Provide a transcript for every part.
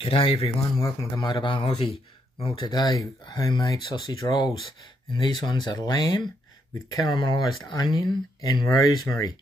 G'day everyone, welcome to Matabang Aussie. Well today, homemade sausage rolls and these ones are lamb with caramelised onion and rosemary.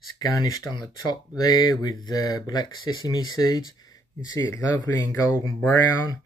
It's garnished on the top there with uh, black sesame seeds. You can see it lovely and golden brown.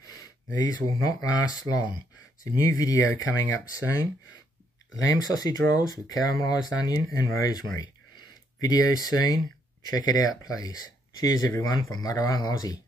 These will not last long. It's a new video coming up soon. Lamb sausage rolls with caramelised onion and rosemary. Video soon. Check it out please. Cheers everyone from Matabang Aussie.